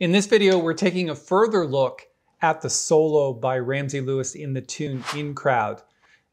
In this video, we're taking a further look at the solo by Ramsey Lewis in the tune In Crowd.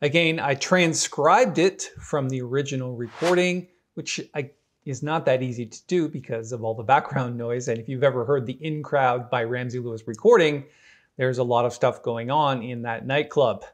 Again, I transcribed it from the original recording, which I, is not that easy to do because of all the background noise. And if you've ever heard the In Crowd by Ramsey Lewis recording, there's a lot of stuff going on in that nightclub.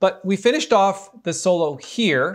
But we finished off the solo here,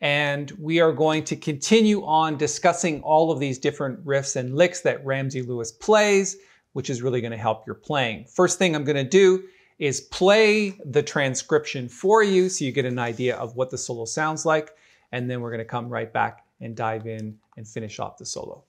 and we are going to continue on discussing all of these different riffs and licks that Ramsey Lewis plays, which is really going to help your playing. First thing I'm going to do is play the transcription for you so you get an idea of what the solo sounds like, and then we're going to come right back and dive in and finish off the solo.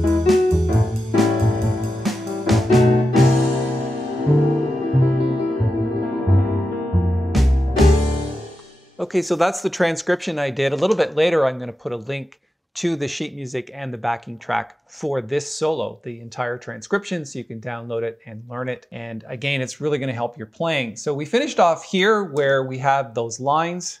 Okay, so that's the transcription I did. A little bit later, I'm going to put a link to the sheet music and the backing track for this solo, the entire transcription, so you can download it and learn it. And again, it's really going to help your playing. So we finished off here where we have those lines.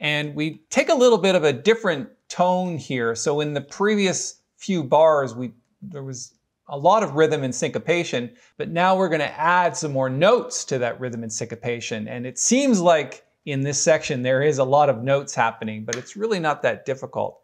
And we take a little bit of a different tone here. So in the previous few bars, we there was a lot of rhythm and syncopation, but now we're going to add some more notes to that rhythm and syncopation. And it seems like in this section there is a lot of notes happening, but it's really not that difficult.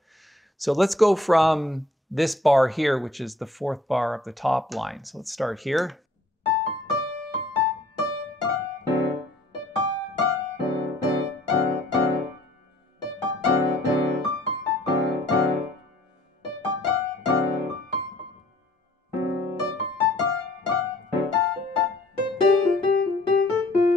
So let's go from this bar here, which is the fourth bar of the top line. So let's start here.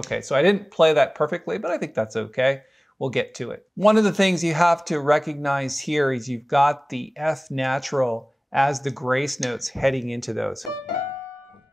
Okay, so I didn't play that perfectly, but I think that's okay. We'll get to it. One of the things you have to recognize here is you've got the F natural as the grace notes heading into those.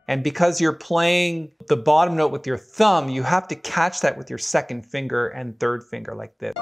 And because you're playing the bottom note with your thumb, you have to catch that with your second finger and third finger like this.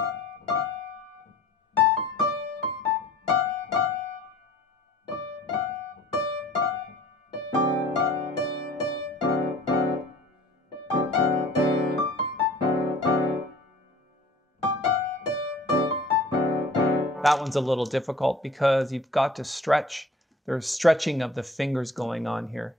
One's a little difficult because you've got to stretch. There's stretching of the fingers going on here.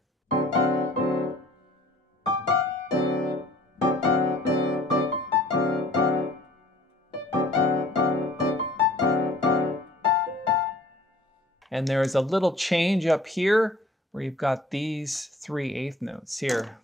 And there's a little change up here where you've got these three eighth notes here.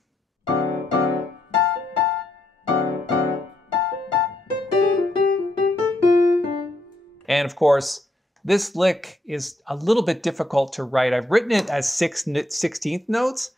And of course, this lick is a little bit difficult to write. I've written it as six 16th notes,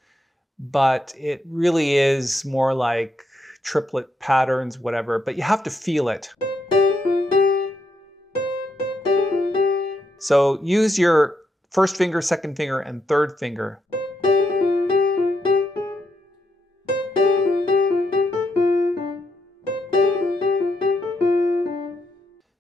but it really is more like triplet patterns, whatever, but you have to feel it. So use your first finger, second finger, and third finger.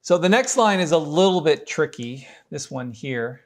So the next line is a little bit tricky, this one here.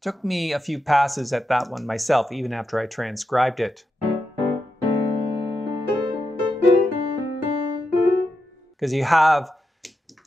Took me a few passes at that one myself, even after I transcribed it. Because you have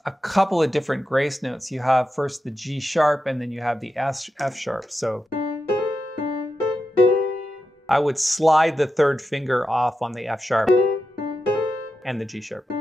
a couple of different grace notes. You have first the G sharp and then you have the F, F sharp. So I would slide the third finger off on the F sharp and the G sharp.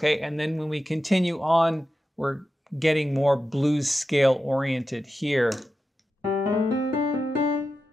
Okay, and then when we continue on, we're getting more blues scale oriented here.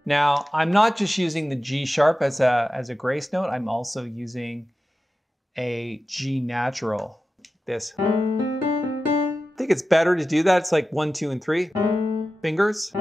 Now, I'm not just using the G sharp as a, as a grace note, I'm also using a G natural, this. I think it's better to do that. It's like one, two, and three fingers.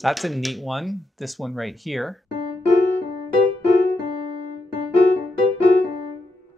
That's a neat one, this one right here.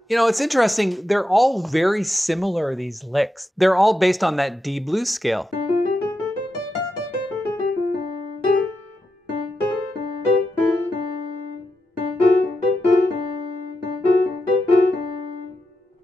You know, it's interesting, they're all very similar, these licks. They're all based on that D blues scale.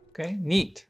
Okay, neat.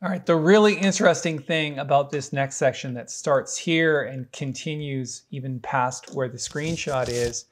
All right, the really interesting thing about this next section that starts here and continues even past where the screenshot is,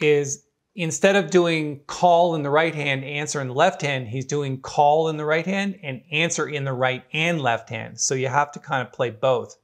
is instead of doing call in the right hand, answer in the left hand, he's doing call in the right hand and answer in the right and left hand. So you have to kind of play both.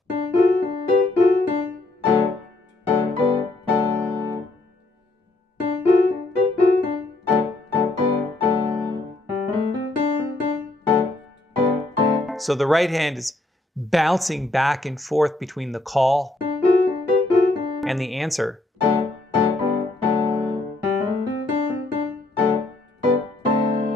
So the right hand is bouncing back and forth between the call and the answer.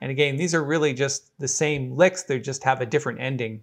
And again, these are really just the same licks, they just have a different ending.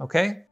Okay?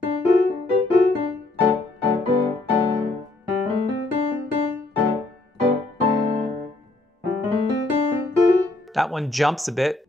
That one jumps a bit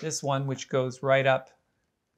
this one, which goes right up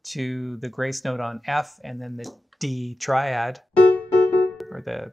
to the grace note on F and then the D triad, or the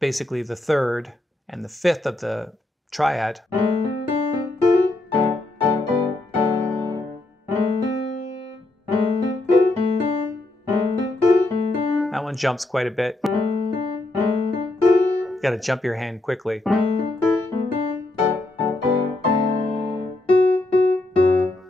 basically the third and the fifth of the triad. That one jumps quite a bit. You gotta jump your hand quickly.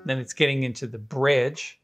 Then it's getting into the bridge.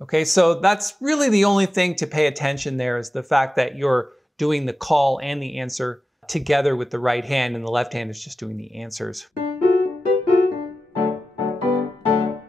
Okay, so that's really the only thing to pay attention there is the fact that you're doing the call and the answer together with the right hand and the left hand is just doing the answers.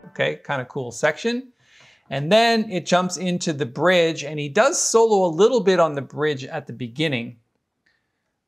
Okay, kind of cool section. And then it jumps into the bridge and he does solo a little bit on the bridge at the beginning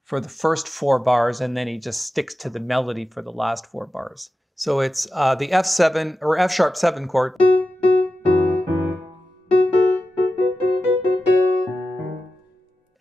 for the first four bars and then he just sticks to the melody for the last four bars. So it's uh, the F7 or F sharp 7 chord.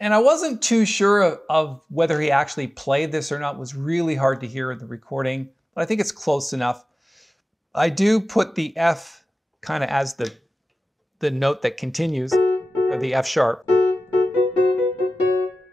And I wasn't too sure of, of, whether he actually played this or not. It was really hard to hear in the recording, but I think it's close enough. I do put the F kind of as the, the note that continues, or the F sharp.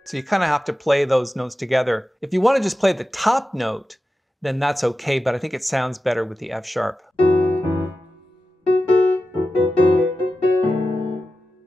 So you kind of have to play those notes together. If you want to just play the top note, then that's okay, but I think it sounds better with the F sharp.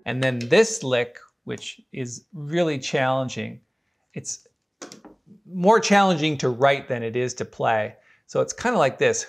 And then this lick, which is really challenging, it's more challenging to write than it is to play. So it's kind of like this.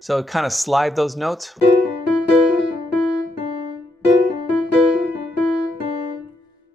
So kind of slide those notes.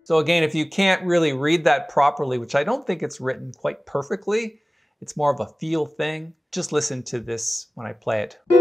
So again, if you can't really read that properly, which I don't think it's written quite perfectly, It's more of a feel thing. Just listen to this when I play it.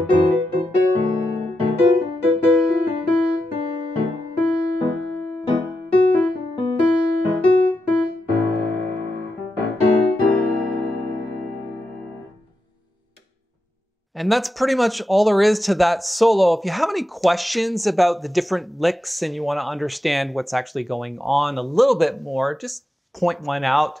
And that's pretty much all there is to that solo. If you have any questions about the different licks and you want to understand what's actually going on a little bit more, just point one out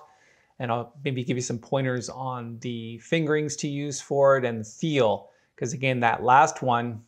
and I'll maybe give you some pointers on the fingerings to use for it and feel. Because again, that last one,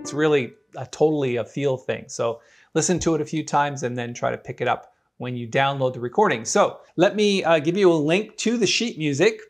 it's really a totally a feel thing. So listen to it a few times and then try to pick it up when you download the recording. So let me uh, give you a link to the sheet music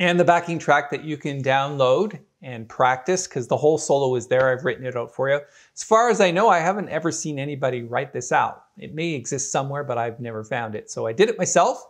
and the backing track that you can download and practice because the whole solo is there. I've written it out for you. As far as I know, I haven't ever seen anybody write this out. It may exist somewhere, but I've never found it. So I did it myself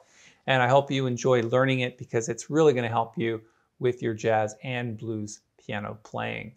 and I hope you enjoy learning it because it's really going to help you with your jazz and blues piano playing.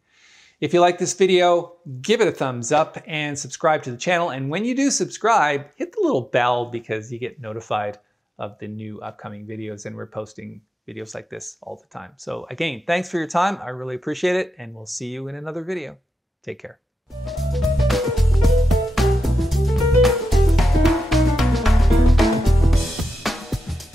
If you like this video, give it a thumbs up and subscribe to the channel. And when you do subscribe, hit the little bell because you get notified of the new upcoming videos and we're posting videos like this all the time. So again, thanks for your time. I really appreciate it and we'll see you in another video. Take care.